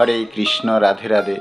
হরে কৃষ্ণ, রাধে রাধে।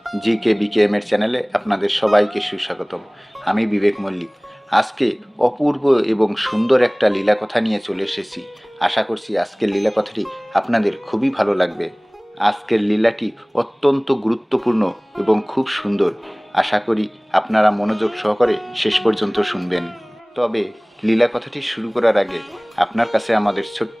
জি কে বিকেএমের চ্যানেলে আপনাদের সবাইকে সুস্বাগতম। আমি বিবেক মল্লিক। আজকে অপূর্ব এবং সুন্দর একটা লীলা কথা নিয়ে চলে এসেছি। আশা করছি আজকের লীলা কথাটি আপনাদের খুবই ভালো লাগবে। আজকের লীলাটি অত্যন্ত গুরুত্বপূর্ণ এবং খুব সুন্দর। আশা করি আপনারা মনোযোগ সহকারে শেষ পর্যন্ত শুনবেন। তবে লীলা কথাটি শুরু করার আগে আপনার কাছে আমাদের ছোট্ট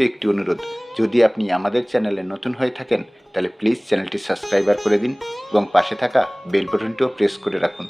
একটি অনুরোধ। যদি আপনি আমাদের চ্যানেলে নতুন হয়ে থাকেন, তাহলে প্লিজ চ্যানেলটি সাবস্ক্রাইবার করে দিন এবং পাশে থাকা বেল বাটনটিও প্রেস করে রাখুন।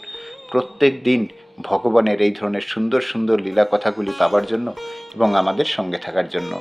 প্রত্যেক দিন ভগবানের এই ধরনের সুন্দর সুন্দর লীলা কথাগুলি পাওয়ার জন্য এবং আমাদের সঙ্গে থাকার জন্য।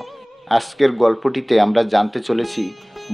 আজকের গল্পটিতে আমরা জানতে চলেছি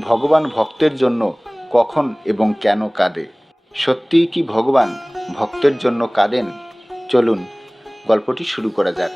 ভগবান ভক্তের জন্য কখন এবং কেন কাঁদে। সত্যিই কি ভগবান ভক্তের জন্য কাঁদেন? চলুন গল্পটি শুরু করা যাক।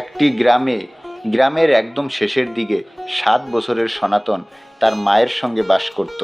একটি গ্রামে, গ্রামের একদম শেষের দিকে সাত বছরের সনাতন তার মায়ের সঙ্গে বাস করত।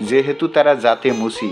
যেহেতু তারা জাতে মুসি,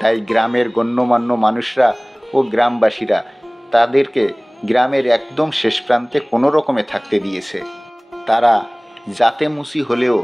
তাই গ্রামের গণ্যমান্য মানুষরা ও গ্রামবাসীরা তাদেরকে গ্রামের একদম শেষ প্রান্তে কোনো রকমে থাকতে দিয়েছে। তারা জাতে মুসি হলেও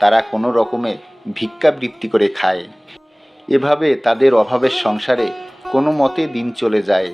তারা কোনো রকমে ভিক্ষাবৃত্তি করে খায়। এভাবে তাদের অভাবের সংসারে কোনো মতে দিন চলে যায়।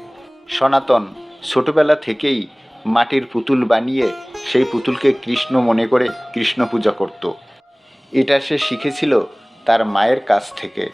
সনাতন, ছোটবেলা থেকেই মাটির পুতুল বানিয়ে সেই পুতুলকে কৃষ্ণ মনে করে কৃষ্ণ পূজা করত। এটা সে শিখেছিল তার মায়ের কাছ থেকে।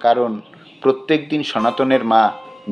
কারণ প্রত্যেক দিন সনাতনের মা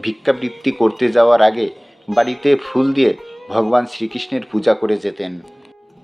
ভিক্ষাবৃত্তি করতে যাওয়ার আগে বাড়িতে ফুল দিয়ে ভগবান শ্রীকৃষ্ণের পূজা করে যেতেন।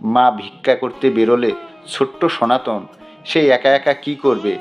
মা ভিক্ষা করতে বেরোলে ছোট্ট সনাতন সে একা একা কি করবে,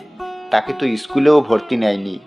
তাকে তো স্কুলেও ভর্তি নেয়নি।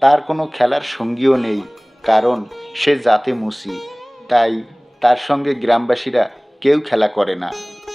তার কোনো খেলার সঙ্গীও নেই। কারণ সে জাতে মুসি, তাই তার সঙ্গে গ্রামবাসীরা কেউ খেলা করে না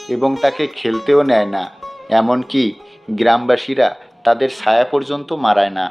এবং তাকে খেলতেও নেয় না, এমনকি গ্রামবাসীরা তাদের ছায়া পর্যন্ত মারায় না।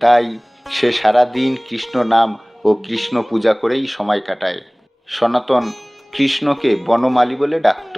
তাই সে সারাদিন কৃষ্ণ নাম ও কৃষ্ণ পূজা করেই সময় কাটায়। সনাতন কৃষ্ণকে বনমালী বলে ডাকত।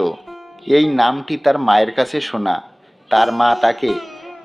এই নামটি তার মায়ের কাছে শোনা। তার মা তাকে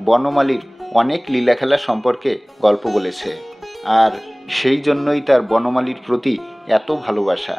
বনমালীর অনেক লীলাখেলা সম্পর্কে গল্প বলেছে। আর সেই জন্যই তার বনমালীর প্রতি এত ভালোবাসা।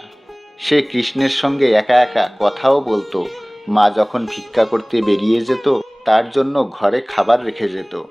সে কৃষ্ণের সঙ্গে একা একা কথাও বলতো, মা যখন ভিক্ষা করতে বেরিয়ে যেত, তার জন্য ঘরে খাবার রেখে যেত।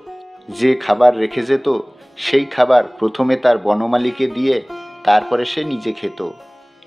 যে খাবার রেখে যেত, সেই খাবার প্রথমে তার বনমালীকে দিয়ে তারপরে সে নিজে খেত।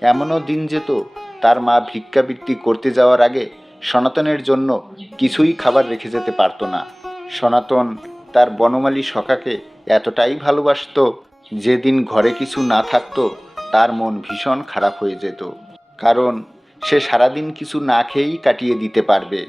এমনও দিন যেত, তার মা ভিক্ষাবৃত্তি করতে যাওয়ার আগে সনাতনের জন্য কিছুই খাবার রেখে যেতে পারতো না। সনাতন তার বনমালী সখাকে এতটাই ভালোবাসতো যেদিন ঘরে কিছু না থাকতো, তার মন ভীষণ খারাপ হয়ে যেত। কারণ, সে সারাদিন কিছু না খেয়েই কাটিয়ে দিতে পারবে।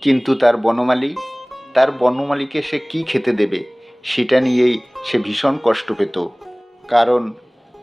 কিন্তু তার বনমালী, তার বনমালীকে সে কি খেতে দেবে, সেটা নিয়েই সে ভীষণ কষ্ট পেত। কারণ,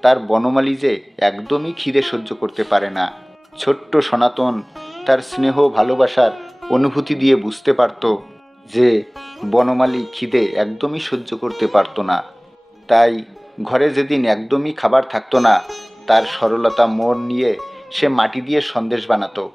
তার বনমালী যে একদমই খিদে সহ্য করতে পারে না। ছোট্ট সনাতন তার স্নেহ ভালোবাসার অনুভূতি দিয়ে বুঝতে পারত যে, বনমালী খিদে একদমই সহ্য করতে পারতো না। তাই ঘরে যেদিন একদমই খাবার থাকতো না, তার সরলতা মন নিয়ে সে মাটি দিয়ে সন্দেশ বানাতো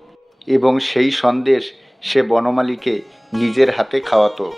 এবং সেই সন্দেশ সে বনমালীকে নিজের হাতে খাওয়াতো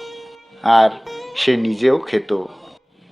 আর সে নিজেও খেত।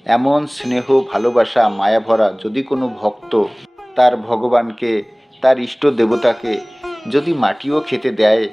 এমন স্নেহ ভালোবাসা মায়াভরা যদি কোনো ভক্ত তার ভগবানকে, তার ইষ্ট দেবতাকে যদি মাটিও খেতে দেয়,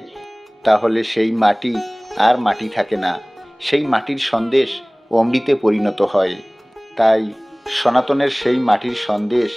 তাহলে সেই মাটি আর মাটি থাকে না। সেই মাটির সন্দেশ অমৃতে পরিণত হয়। তাই সনাতনের সেই মাটির সন্দেশ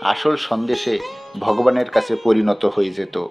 আসল সন্দেশে ভগবানের কাছে পরিণত হয়ে যেত।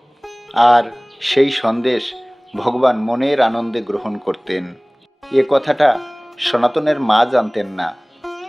আর সেই সন্দেশ ভগবান মনের আনন্দে গ্রহণ করতেন। এ কথাটা সনাতনের মা জানতেন না।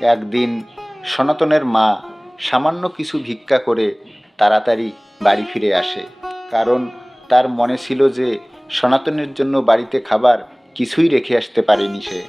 একদিন সনাতনের মা সামান্য কিছু ভিক্ষা করে তাড়াতাড়ি বাড়ি ফিরে আসে। কারণ তার মনে ছিল যে সনাতনের জন্য বাড়িতে খাবার কিছুই রেখে আসতে পারেনি সে।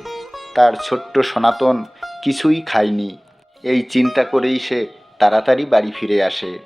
তার ছোট্ট সনাতন কিছুই খায়নি। এই চিন্তা করেই সে তাড়াতাড়ি বাড়ি ফিরে আসে।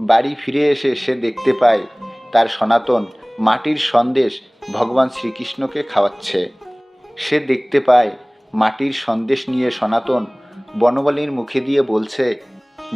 বাড়ি ফিরে এসে সে দেখতে পায়, তার সনাতন মাটির সন্দেশ ভগবান শ্রীকৃষ্ণকে খাওয়াচ্ছে। সে দেখতে পায়, মাটির সন্দেশ নিয়ে সনাতন বনমালীর মুখে দিয়ে বলছে,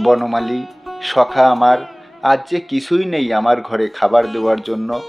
বনমালী, সখা আমার, আজ যে কিছুই নেই আমার ঘরে খাবার দেওয়ার জন্য,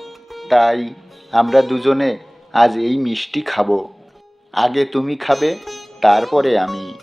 তাই আমরা দুজনে আজ এই মিষ্টি খাব। আগে তুমি খাবে, তারপরে আমি।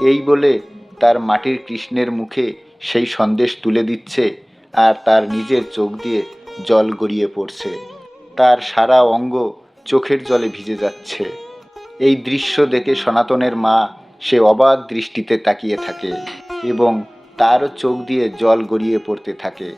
এই বলে তার মাটির কৃষ্ণের মুখে সেই সন্দেশ তুলে দিচ্ছে আর তার নিজের চোখ দিয়ে জল গড়িয়ে পড়ছে। তার সারা অঙ্গ চোখের জলে ভিজে যাচ্ছে। এই দৃশ্য দেখে সনাতনের মা সে অবাক দৃষ্টিতে তাকিয়ে থাকে এবং তারও চোখ দিয়ে জল গড়িয়ে পড়তে থাকে।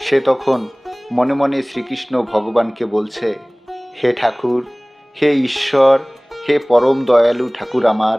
সে তখন মনে মনে শ্রীকৃষ্ণ ভগবানকে বলছে, হে ঠাকুর, হে ঈশ্বর, হে পরম দয়ালু ঠাকুর আমার,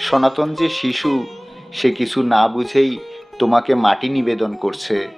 সনাতন যে শিশু সে কিছু না বুঝেই তোমাকে মাটি নিবেদন করছে।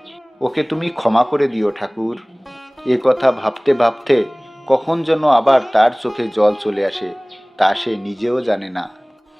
ওকে তুমি ক্ষমা করে দিও ঠাকুর। এ কথা ভাবতে ভাবতে কখন যেন আবার তার চোখে জল চলে আসে, তা সে নিজেও জানে না।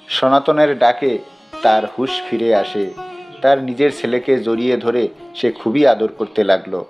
সনাতনের ডাকে তার হুশ ফিরে আসে। তার নিজের ছেলেকে জড়িয়ে ধরে সে খুবই আদর করতে লাগল।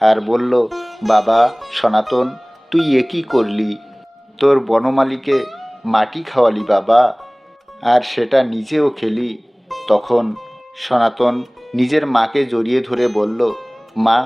আর বলল, বাবা, সনাতন, তুই এ কি করলি? তোর বনমালিকে মাটি খাওয়ালি বাবা। আর সেটা নিজেও খেলি। তখন সনাতন নিজের মাকে জড়িয়ে ধরে বলল, মা,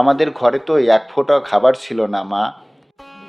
আমাদের ঘরে তো এক ফোঁটা খাবার ছিল না, মা।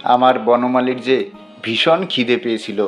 আমার বনমালীর যে ভীষণ খিদে পেয়েছিল,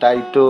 তাই তো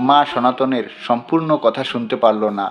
মা সনাতনের সম্পূর্ণ কথা শুনতে পারল না।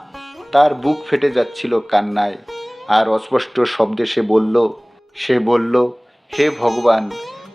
তার বুক ফেটে যাচ্ছিল কান্নায়, আর অস্পষ্ট শব্দে সে বলল সে বলল, হে ভগবান,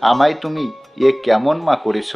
আমায় তুমি এ কেমন মা করেছ?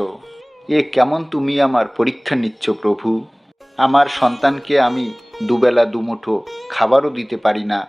এ কেমন তুমি আমার পরীক্ষা নিচ্ছ প্রভু? আমার সন্তানকে আমি দুবেলা দুমুঠো খাবারও দিতে পারি না।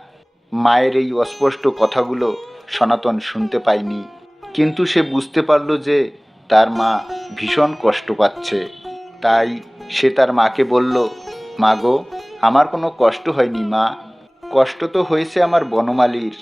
মায়ের এই অস্পষ্ট কথাগুলো সনাতন শুনতে পায়নি কিন্তু সে বুঝতে পারল যে তার মা ভীষণ কষ্ট পাচ্ছে। তাই সে তার মাকে বলল, মা গো, আমার কোনো কষ্ট হয়নি মা। কষ্ট তো হয়েছে আমার বনমালির।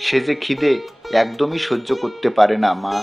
সে যে খিদে একদমই সহ্য করতে পারে না মা।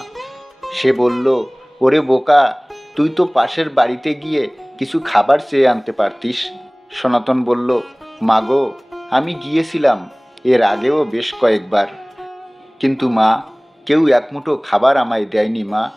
সে বলল, ওরে বোকা তুই তো পাশের বাড়িতে গিয়ে কিছু খাবার চেয়ে আনতে পারতিস। সনাতন বলল, মাগো, আমি গিয়েছিলাম, এর আগেও বেশ কয়েকবার। কিন্তু মা, কেউ এক মুঠো খাবার আমায় দেয়নি মা।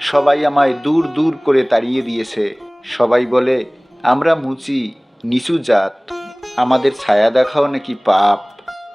সবাই আমায় দূর দূর করে তাড়িয়ে দিয়েছে। সবাই বলে, আমরা মুচি, নিচু জাত, আমাদের ছায়া দেখাও নাকি পাপ?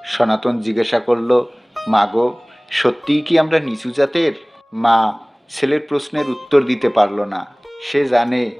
সনাতন জিজ্ঞাসা করল, মাগো, সত্যিই কি আমরা নিচু জাতের? মা ছেলের প্রশ্নের উত্তর দিতে পারল না। সে জানে,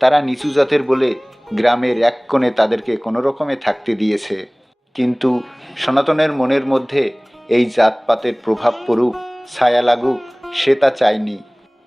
তারা নিচু জাতের বলে গ্রামের এক কোণে তাদেরকে কোনো রকমে থাকতে দিয়েছে। কিন্তু সনাতনের মনের মধ্যে এই জাতপাতের প্রভাব পড়ুক, ছায়া লাগুক, সে তা চায়নি।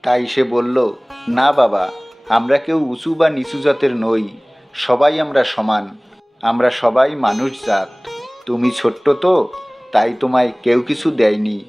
তাই সে বলল, না বাবা, আমরা কেউ উঁচু বা নিচু জাতের নই, সবাই আমরা সমান। আমরা সবাই মানুষ জাত। তুমি ছোট্ট তো, তাই তোমায় কেউ কিছু দেয়নি।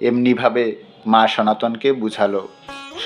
এমনিভাবে মা সনাতনকে বুঝালো।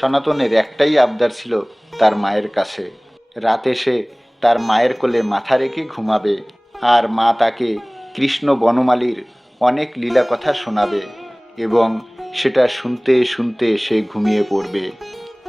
সনাতনের একটাই আবদার ছিল তার মায়ের কাছে। রাতে সে তার মায়ের কোলে মাথা রেখে ঘুমাবে আর মা তাকে কৃষ্ণ বনমালীর অনেক লীলা কথা শোনাবে এবং সেটা শুনতে শুনতে সে ঘুমিয়ে পড়বে।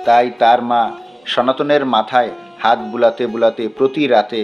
তাই তার মা সনাতনের মাথায় হাত বুলাতে বুলাতে প্রতি রাতে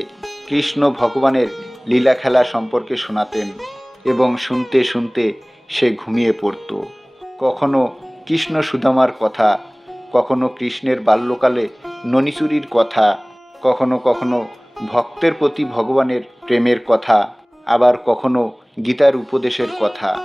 কৃষ্ণ ভগবানের লীলা খেলা সম্পর্কে শোনাতেন এবং শুনতে শুনতে সে ঘুমিয়ে পড়ত। কখনো কৃষ্ণ সুদামার কথা, কখনো কৃষ্ণের বাল্যকালে ননিচুরির কথা, কখনো কখনো ভক্তের প্রতি ভগবানের প্রেমের কথা, আবার কখনো গীতার উপদেশের কথা।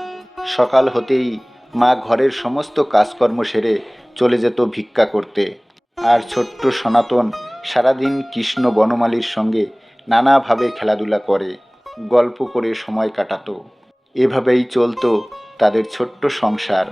সকাল হতেই মা ঘরের সমস্ত কাজকর্ম সেরে চলে যেত ভিক্ষা করতে। আর ছোট্ট সনাতন সারাদিন কৃষ্ণ বনমালীর সঙ্গে নানাভাবে খেলাধুলা করে, গল্প করে সময় কাটাতো। এভাবেই চলতো তাদের ছোট্ট সংসার।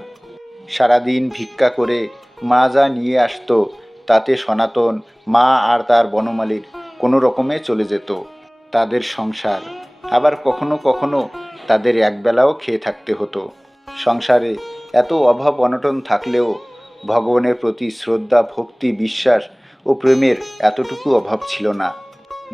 সারাদিন ভিক্ষা করে মা যা নিয়ে আসতো, তাতে সনাতন মা আর তার বনমালীর কোনো রকমে চলে যেত তাদের সংসার। আবার কখনো কখনো তাদের একবেলাও খেয়ে থাকতে হতো। সংসারে এত অভাব অনটন থাকলেও ভগবানের প্রতি শ্রদ্ধা, ভক্তি, বিশ্বাস ও প্রেমের এতটুকু অভাব ছিল না।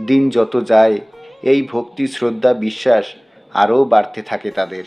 দিন যত যায়, এই ভক্তি, শ্রদ্ধা, বিশ্বাস আরও বাড়তে থাকে তাদের।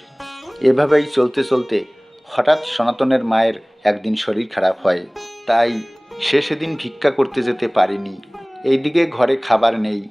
এভাবেই চলতে চলতে হঠাৎ সনাতনের মায়ের একদিন শরীর খারাপ হয়। তাই সে সেদিন ভিক্ষা করতে যেতে পারেনি। এইদিকে ঘরে খাবার নেই।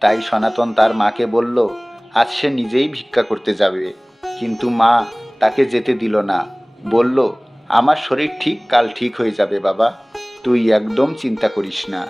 তাই সনাতন তার মাকে বলল, আজ সে নিজেই ভিক্ষা করতে যাবে। কিন্তু মা তাকে যেতে দিল না। বলল, আমার শরীর ঠিক কাল ঠিক হয়ে যাবে বাবা। তুই একদম চিন্তা করিস না।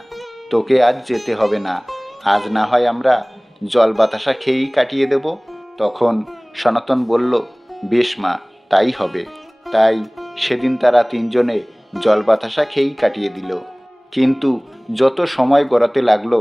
তোকে আজ যেতে হবে না। আজ না হয় আমরা জল বাতাসা খেয়েই কাটিয়ে দেব। তখন সনাতন বলল বেশ মা, তাই হবে। তাই সেদিন তারা তিনজনে জল বাতাসা খেয়েই কাটিয়ে দিল। কিন্তু যত সময় গড়াতে লাগল,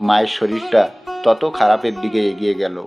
মায়ের শরীরটা তত খারাপের দিকে এগিয়ে গেল।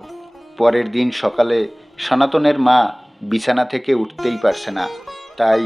পরের দিন সকালে সনাতনের মা বিছানা থেকে উঠতেই পারছে না। তাই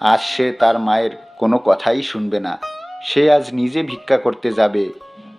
আজ সে তার মায়ের কোনো কথাই শুনবে না। সে আজ নিজে ভিক্ষা করতে যাবে,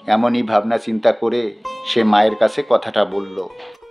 এমনই ভাবনা চিন্তা করে সে মায়ের কাছে কথাটা বলল,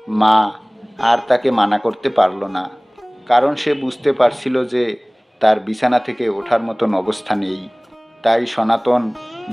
মা আর তাকে মানা করতে পারল না, কারণ সে বুঝতে পারছিল যে তার বিছানা থেকে ওঠার মতন অবস্থা নেই। তাই সনাতন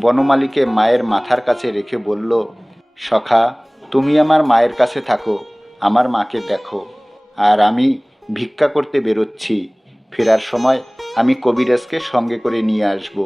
বনমালীকে মায়ের মাথার কাছে রেখে বলল, সখা, তুমি আমার মায়ের কাছে থাকো, আমার মাকে দেখো। আর আমি ভিক্ষা করতে বেরোচ্ছি, ফেরার সময় আমি কবিরাজকে সঙ্গে করে নিয়ে আসব।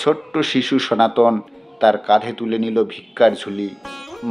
ছোট্ট শিশু সনাতন তার কাঁধে তুলে নিল ভিক্ষার ঝুলি।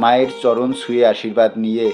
মায়ের চরণ ছুঁয়ে আশীর্বাদ নিয়ে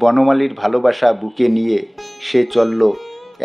বনমালীর ভালোবাসা বুকে নিয়ে সে চলল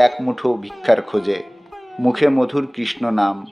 এক মুঠো ভিক্ষার খোঁজে। মুখে মধুর কৃষ্ণ নাম,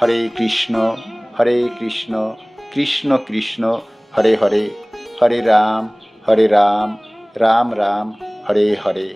হরে কৃষ্ণ হরে কৃষ্ণ কৃষ্ণ কৃষ্ণ, হরে হরে হরে রাম হরে রাম রাম রাম, হরে হরে।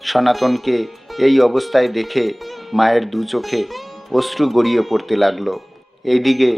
সনাতনকে এই অবস্থায় দেখে মায়ের দু চোখে অশ্রু গড়িয়ে পড়তে লাগল। এইদিকে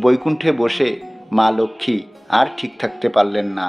বৈকুণ্ঠে বসে মা লক্ষ্মী আর ঠিক থাকতে পারলেন না।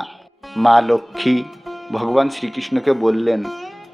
মা লক্ষ্মী ভগবান শ্রীকৃষ্ণকে বললেন,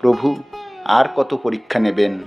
প্রভু, আর কত পরীক্ষা নেবেন?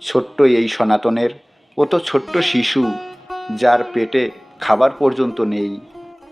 ছোট্ট এই সনাতনের, ও তো ছোট্ট শিশু, যার পেটে খাবার পর্যন্ত নেই।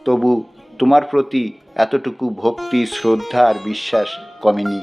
তবু তোমার প্রতি এতটুকু ভক্তি, শ্রদ্ধা আর বিশ্বাস কমেনি।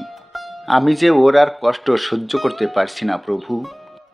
আমি যে ওর আর কষ্ট সহ্য করতে পারছি না, প্রভু।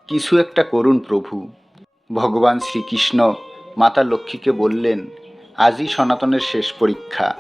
কিছু একটা করুন, প্রভু। ভগবান শ্রীকৃষ্ণ মাতা লক্ষ্মীকে বললেন, আজই সনাতনের শেষ পরীক্ষা।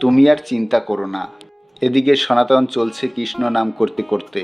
তুমি আর চিন্তা করো না। এদিকে সনাতন চলছে কৃষ্ণ নাম করতে করতে।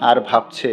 আর ভাবছে,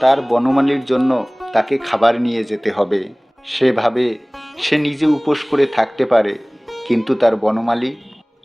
তার বনমালীর জন্য তাকে খাবার নিয়ে যেতে হবে। সে ভাবে, সে নিজে উপোস করে থাকতে পারে, কিন্তু তার বনমালী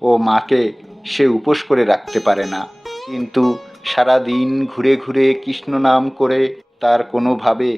ও মাকে সে উপোস করে রাখতে পারে না। কিন্তু সারা দিন ঘুরে ঘুরে কৃষ্ণ নাম করে তার কোনোভাবে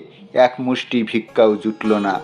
এক মুষ্টি ভিক্ষাও জুটল না।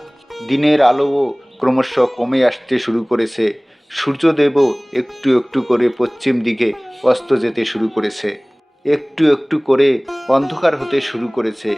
দিনের আলোও ক্রমশ কমে আসতে শুরু করেছে। সূর্যদেবও একটু একটু করে পশ্চিম দিকে অস্ত যেতে শুরু করেছে। একটু একটু করে অন্ধকার হতে শুরু করেছে,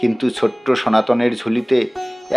কিন্তু ছোট্ট সনাতনের ঝুলিতে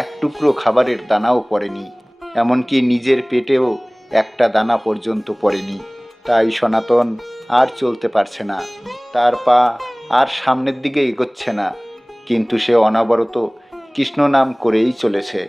এক টুকরো খাবারের দানাও পড়েনি। এমনকি নিজের পেটেও একটা দানা পর্যন্ত পড়েনি। তাই সনাতন আর চলতে পারছে না। তার পা আর সামনের দিকে এগোচ্ছে না, কিন্তু সে অনবরত কৃষ্ণ নাম করেই চলেছে।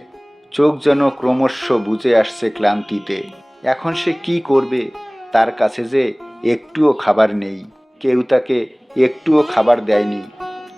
চোখ যেন ক্রমশ বুঝে আসছে ক্লান্তিতে। এখন সে কি করবে? তার কাছে যে একটুও খাবার নেই। কেউ তাকে একটুও খাবার দেয়নি।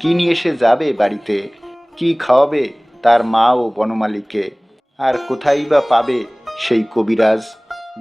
কি নিয়ে সে যাবে বাড়িতে? কি খাওয়াবে তার মা ও বনমালীকে আর কোথায় বা পাবে সেই কবিরাজ?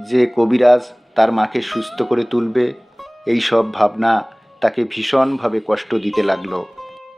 যে কবিরাজ তার মাকে সুস্থ করে তুলবে? এই সব ভাবনা তাকে ভীষণভাবে কষ্ট দিতে লাগল।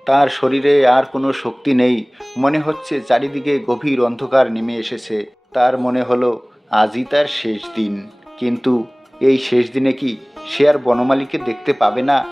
তার শরীরে আর কোনো শক্তি নেই। মনে হচ্ছে চারিদিকে গভীর অন্ধকার নেমে এসেছে। তার মনে হলো আজই তার শেষ দিন। কিন্তু এই শেষ দিনে কি সে আর বনমালীকে দেখতে পাবে না?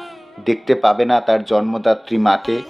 দেখতে পাবে না তার জন্মদাত্রী মাকে?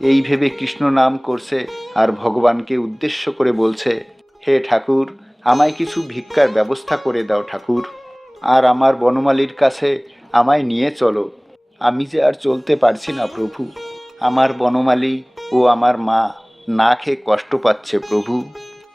এই ভেবে কৃষ্ণ নাম করছে আর ভগবানকে উদ্দেশ্য করে বলছে, হে ঠাকুর, আমায় কিছু ভিক্ষার ব্যবস্থা করে দাও ঠাকুর। আর আমার বনমালীর কাছে আমায় নিয়ে চলো। আমি যে আর চলতে পারছি না প্রভু। আমার বনমালী ও আমার মা না খেয়ে কষ্ট পাচ্ছে প্রভু।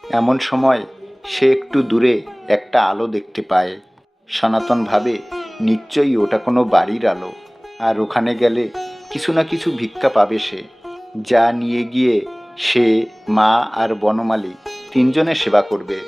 এমন সময় সে একটু দূরে একটা আলো দেখতে পায়। সনাতন ভাবে নিশ্চয়ই ওটা কোনো বাড়ির আলো। আর ওখানে গেলে কিছু না কিছু ভিক্ষা পাবে সে। যা নিয়ে গিয়ে সে, মা আর বনমালী তিনজনে সেবা করবে।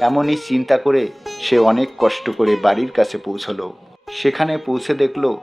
এমনই চিন্তা করে সে অনেক কষ্ট করে বাড়ির কাছে পৌঁছলো। সেখানে পৌঁছে দেখল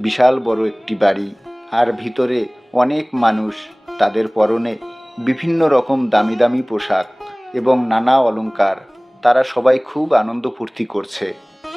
বিশাল বড় একটি বাড়ি। আর ভিতরে অনেক মানুষ, তাদের পরনে বিভিন্ন রকম দামি দামি পোশাক। এবং নানা অলংকার। তারা সবাই খুব আনন্দ ফুর্তি করছে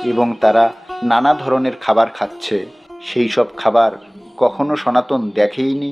এবং তারা নানা ধরনের খাবার খাচ্ছে। সেই সব খাবার কখনো সনাতন দেখেইনি।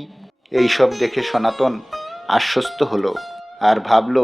এই সব দেখে সনাতন আশ্বস্ত হলো আর ভাবল,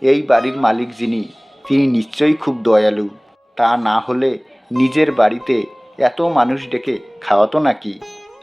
এই বাড়ির মালিক যিনি, তিনি নিশ্চয়ই খুব দয়ালু। তা না হলে নিজের বাড়িতে এত মানুষ ডেকে খাওয়াতো নাকি?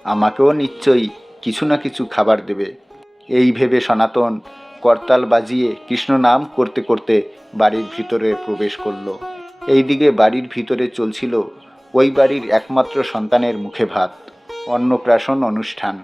আমাকেও নিশ্চয়ই কিছু না কিছু খাবার দেবে। এই ভেবে সনাতন করতাল বাজিয়ে কৃষ্ণ নাম করতে করতে বাড়ির ভিতরে প্রবেশ করল। এইদিকে বাড়ির ভিতরে চলছিল ওই বাড়ির একমাত্র সন্তানের মুখে ভাত, অন্নপ্রাশন অনুষ্ঠান।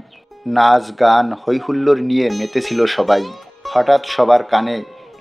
নাচ, গান হৈহুল্লোর নিয়ে মেতেছিল সবাই। হঠাৎ সবার কানে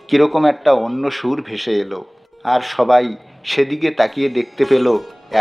কীরকম একটা অন্য সুর ভেসে এলো আর সবাই সেদিকে তাকিয়ে দেখতে পেল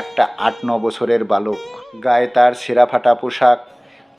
একটা আট, ন বছরের বালক। গায়ে তার ছেঁড়া ফাটা পোশাক,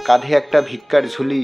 কাঁধে একটা ভিক্ষার ঝুলি,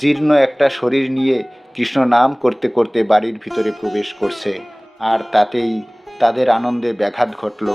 জীর্ণ একটা শরীর নিয়ে কৃষ্ণ নাম করতে করতে বাড়ির ভিতরে প্রবেশ করছে। আর তাতেই তাদের আনন্দে ব্যাঘাত ঘটল।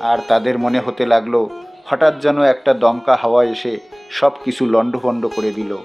আর তাদের মনে হতে লাগল, হঠাৎ যেন একটা দমকা হাওয়া এসে সব কিছু লণ্ডভণ্ড করে দিল।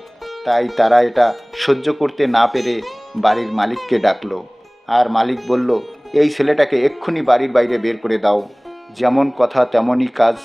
তাই তারা এটা সহ্য করতে না পেরে বাড়ির মালিককে ডাকলো। আর মালিক বলল, এই ছেলেটাকে এক্ষুনি বাড়ির বাইরে বের করে দাও। যেমন কথা তেমনই কাজ।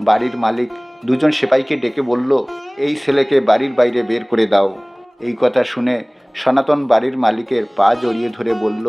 বাড়ির মালিক দুজন সেপাইকে ডেকে বলল, এই ছেলেকে বাড়ির বাইরে বের করে দাও। এই কথা শুনে সনাতন বাড়ির মালিকের পা জড়িয়ে ধরে বলল,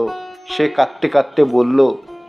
সে কাঁদতে কাঁদতে বলল,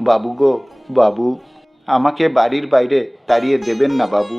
বাবু গো, বাবু, আমাকে বাড়ির বাইরে তাড়িয়ে দেবেন না বাবু।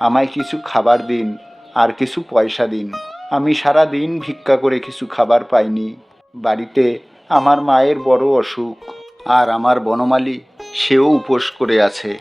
আমায় কিছু খাবার দিন, আর কিছু পয়সা দিন। আমি সারা দিন ভিক্ষা করে কিছু খাবার পাইনি। বাড়িতে আমার মায়ের বড় অসুখ, আর আমার বনমালী সেও উপোস করে আছে।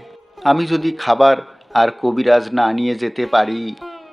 আমি যদি খাবার আর কবিরাজ না নিয়ে যেতে পারি,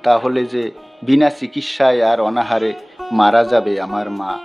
তাহলে যে বিনা চিকিৎসায় আর অনাহারে মারা যাবে আমার মা।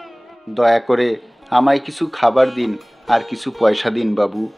দয়া করে আমায় কিছু খাবার দিন আর কিছু পয়সা দিন বাবু।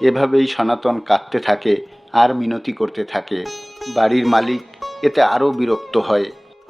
এভাবেই সনাতন কাঁদতে থাকে আর মিনতি করতে থাকে। বাড়ির মালিক এতে আরও বিরক্ত হয়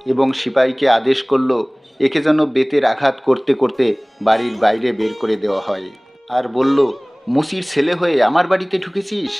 এবং সিপাহীকে আদেশ করল একে যেন বেতের আঘাত করতে করতে বাড়ির বাইরে বের করে দেওয়া হয়। আর বলল, মুসির ছেলে হয়ে আমার বাড়িতে ঢুকেছিস?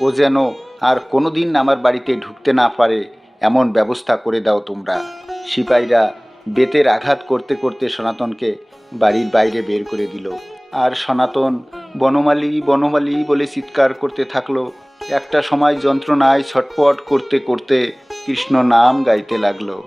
ও যেন আর কোনো দিন আমার বাড়িতে ঢুকতে না পারে, এমন ব্যবস্থা করে দাও তোমরা। সিপাহীরা বেতের আঘাত করতে করতে সনাতনকে বাড়ির বাইরে বের করে দিল। আর সনাতন, বনমালী বনমালী বলে চিৎকার করতে থাকল। একটা সময় যন্ত্রণায় ছটপট করতে করতে কৃষ্ণ নাম গাইতে লাগল।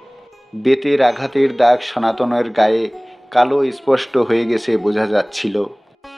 বেতের আঘাতের দাগ সনাতনের গায়ে কালো স্পষ্ট হয়ে গেছে বোঝা যাচ্ছিল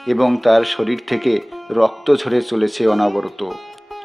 এবং তার শরীর থেকে রক্ত ঝরে চলেছে অনবরত।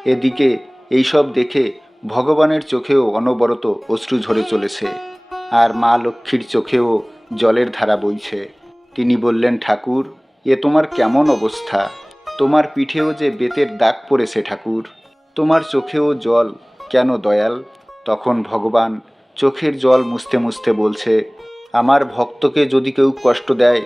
এদিকে এইসব দেখে ভগবানের চোখেও অনবরত অশ্রু ঝরে চলেছে। আর মা লক্ষ্মীর চোখেও জলের ধারা বইছে। তিনি বললেন, ঠাকুর, এ তোমার কেমন অবস্থা? তোমার পিঠেও যে বেতের দাগ পড়েছে ঠাকুর। তোমার চোখেও জল কেন দয়াল? তখন ভগবান চোখের জল মুছতে মুছতে বলছে, আমার ভক্তকে যদি কেউ কষ্ট দেয়,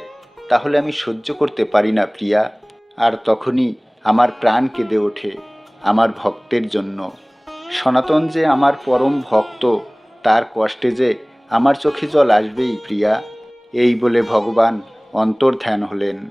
তাহলে আমি সহ্য করতে পারি না প্রিয়া। আর তখনই আমার প্রাণ কেঁদে ওঠে আমার ভক্তের জন্য। সনাতন যে আমার পরম ভক্ত, তার কষ্টে যে আমার চোখে জল আসবেই, প্রিয়া। এই বলে ভগবান অন্তর্ধ্যান হলেন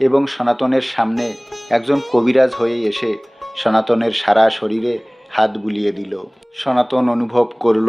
এবং সনাতনের সামনে একজন কবিরাজ হয়ে এসে সনাতনের সারা শরীরে হাত বুলিয়ে দিল। সনাতন অনুভব করল,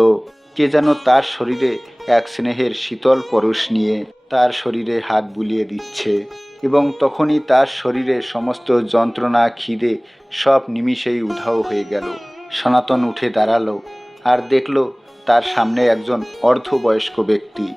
কে যেন তার শরীরে এক স্নেহের শীতল পরশ নিয়ে তার শরীরে হাত বুলিয়ে দিচ্ছে এবং তখনই তার শরীরে সমস্ত যন্ত্রণা, খিদে সব নিমিষেই উধাও হয়ে গেল। সনাতন উঠে দাঁড়াল আর দেখল তার সামনে একজন অর্ধবয়স্ক ব্যক্তি।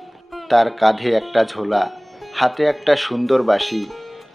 তার কাঁধে একটা ঝোলা, হাতে একটা সুন্দর বাঁশি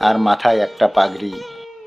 আর মাথায় একটা পাগড়ি।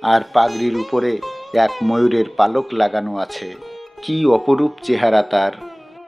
আর পাগড়ির উপরে এক ময়ূরের পালক লাগানো আছে। কি অপরূপ চেহারা তার।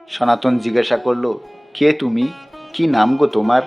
সনাতন জিজ্ঞাসা করল, কে তুমি? কি নাম গো তোমার?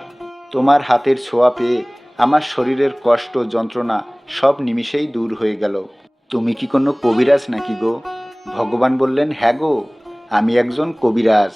তোমার হাতের ছোঁয়া পেয়ে আমার শরীরের কষ্ট, যন্ত্রণা সব নিমিষেই দূর হয়ে গেল। তুমি কি কোনো কবিরাজ নাকি গো? ভগবান বললেন হ্যাঁ গো। আমি একজন কবিরাজ।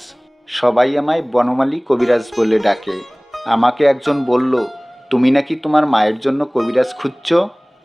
সবাই আমায় বনমালী কবিরাজ বলে ডাকে। আমাকে একজন বলল, তুমি নাকি তোমার মায়ের জন্য কবিরাজ খুঁজছ?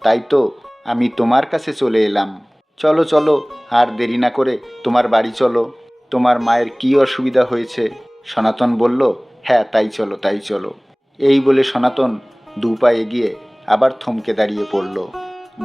তাই তো, আমি তোমার কাছে চলে এলাম। চলো চলো, আর দেরি না করে তোমার বাড়ি চলো। তোমার মায়ের কি অসুবিধা হয়েছে? সনাতন বলল হ্যাঁ তাই চলো তাই চলো। এই বলে সনাতন দু পা এগিয়ে আবার থমকে দাঁড়িয়ে পড়ল।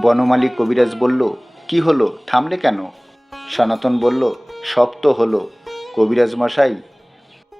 বনমালী কবিরাজ বলল, কি হলো? থামলে কেন? সনাতন বলল সব তো হলো কবিরাজ মশাই।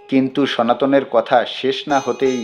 কিন্তু সনাতনের কথা শেষ না হতেই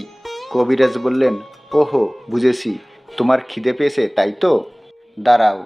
কবিরাজ বললেন, ওহো, বুঝেছি, তোমার খিদে পেয়েছে, তাই তো? দাঁড়াও,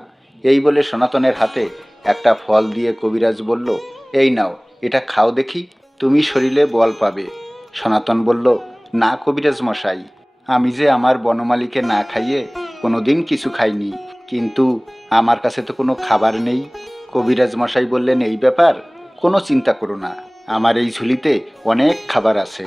এই বলে সনাতনের হাতে একটা ফল দিয়ে কবিরাজ বলল, এই নাও, এটা খাও দেখি, তুমি শরীরে বল পাবে। সনাতন বলল, না কবিরাজ মশাই, আমি যে আমার বনমালীকে না খাইয়ে কোনো দিন কিছু খাইনি, কিন্তু আমার কাছে তো কোনো খাবার নেই। কবিরাজ মশাই বললেন, এই ব্যাপার? কোনো চিন্তা করো না। আমার এই ঝুলিতে অনেক খাবার আছে।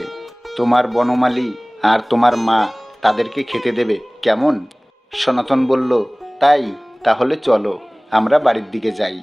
তোমার বনমালী আর তোমার মা তাদেরকে খেতে দেবে। কেমন? সনাতন বলল, তাই, তাহলে চলো, আমরা বাড়ির দিকে যাই।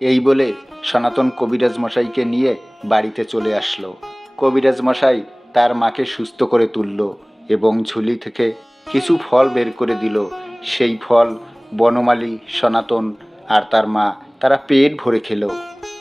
এই বলে সনাতন কবিরাজ মশাইকে নিয়ে বাড়িতে চলে আসলো। কবিরাজ মশাই তার মাকে সুস্থ করে তুলল এবং ঝুলি থেকে কিছু ফল বের করে দিল। সেই ফল বনমালী, সনাতন আর তার মা তারা পেট ভরে খেলো।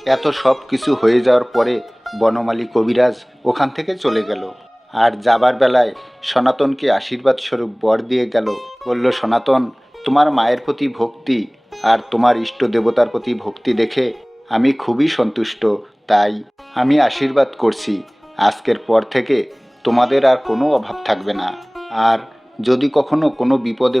এত সব কিছু হয়ে যাওয়ার পরে বনমালী কবিরাজ ওখান থেকে চলে গেল। আর যাবার বেলায় সনাতনকে আশীর্বাদ স্বরূপ বর দিয়ে গেল। বলল, সনাতন, তোমার মায়ের প্রতি ভক্তি আর তোমার ইষ্ট দেবতার প্রতি ভক্তি দেখে আমি খুবই সন্তুষ্ট। তাই আমি আশীর্বাদ করছি। আজকের পর থেকে তোমাদের আর কোনো অভাব থাকবে না। আর যদি কখনো কোনো বিপদে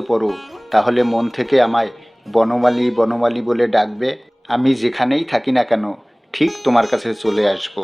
পড়ো, তাহলে মন থেকে আমায় বনমালী বনমালী বলে ডাকবে। আমি যেখানেই থাকি না কেন, ঠিক তোমার কাছে চলে আসব।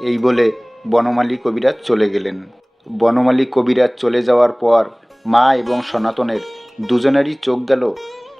এই বলে বনমালী কবিরাজ চলে গেলেন। বনমালী কবিরাজ চলে যাওয়ার পর মা এবং সনাতনের দুজনেরই চোখ গেল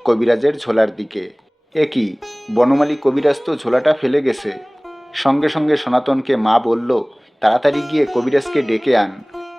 কবিরাজের ঝোলার দিকে। একই বনমালী কবিরাজ তো ঝোলাটা ফেলে গেছে। সঙ্গে সঙ্গে সনাতনকে মা বলল, তাড়াতাড়ি গিয়ে কবিরাজকে ডেকে আন।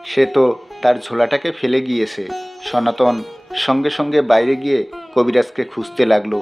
সে তো তার ঝোলাটাকে ফেলে গিয়েছে। সনাতন সঙ্গে সঙ্গে বাইরে গিয়ে কবিরাজকে খুঁজতে লাগল।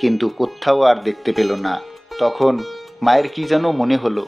কিন্তু কোথাও আর দেখতে পেল না। তখন মায়ের কি যেন মনে হলো,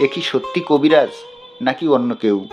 এ কি সত্যি কবিরাজ নাকি অন্য কেউ?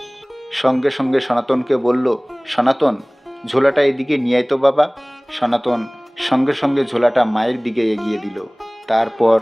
সঙ্গে সঙ্গে সনাতনকে বলল, সনাতন, ঝোলাটা এদিকে নিয়ে তো বাবা। সনাতন সঙ্গে সঙ্গে ঝোলাটা মায়ের দিকে এগিয়ে দিল। তারপর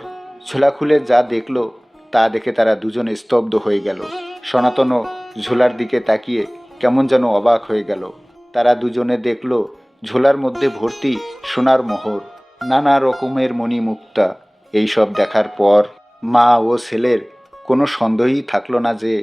ঝোলা খুলে যা দেখল, তা দেখে তারা দুজনে স্তব্ধ হয়ে গেল। সনাতনও ঝোলার দিকে তাকিয়ে কেমন যেন অবাক হয়ে গেল। তারা দুজনে দেখল, ঝোলার মধ্যে ভর্তি সোনার মোহর। নানা রকমের মণিমুক্তা। এইসব দেখার পর মা ও ছেলের কোনো সন্দেহই থাকল না যে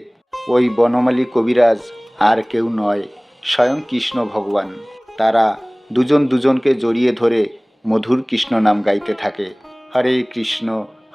ওই বনমালী কবিরাজ আর কেউ নয়, স্বয়ং কৃষ্ণ ভগবান। তারা দুজন দুজনকে জড়িয়ে ধরে মধুর কৃষ্ণ নাম গাইতে থাকে। হরে কৃষ্ণ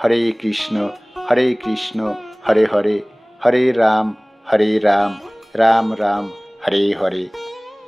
হরে কৃষ্ণ হরে কৃষ্ণ, হরে হরে হরে রাম হরে রাম রাম রাম, হরে হরে।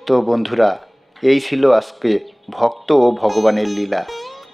তো বন্ধুরা, এই ছিল আজকে ভক্ত ও ভগবানের লীলা।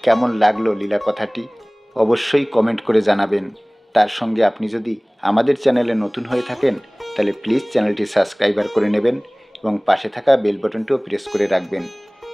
কেমন লাগল লীলা কথাটি, অবশ্যই কমেন্ট করে জানাবেন। তার সঙ্গে আপনি যদি আমাদের চ্যানেলে নতুন হয়ে থাকেন, তাহলে প্লিজ চ্যানেলটি সাবস্ক্রাইবার করে নেবেন এবং পাশে থাকা বেল বাটনটিও প্রেস করে রাখবেন।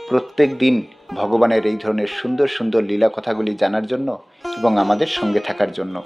প্রত্যেক দিন ভগবানের এই ধরনের সুন্দর সুন্দর লীলা কথাগুলি জানার জন্য এবং আমাদের সঙ্গে থাকার জন্য।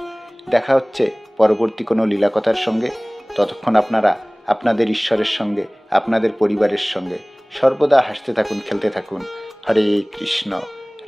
দেখা হচ্ছে পরবর্তী কোনো লীলা কথার সঙ্গে। ততক্ষণ আপনারা আপনাদের ঈশ্বরের সঙ্গে, আপনাদের পরিবারের সঙ্গে সর্বদা হাসতে থাকুন, খেলতে থাকুন। হরে কৃষ্ণ।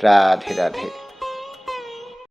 রাধে রাধে।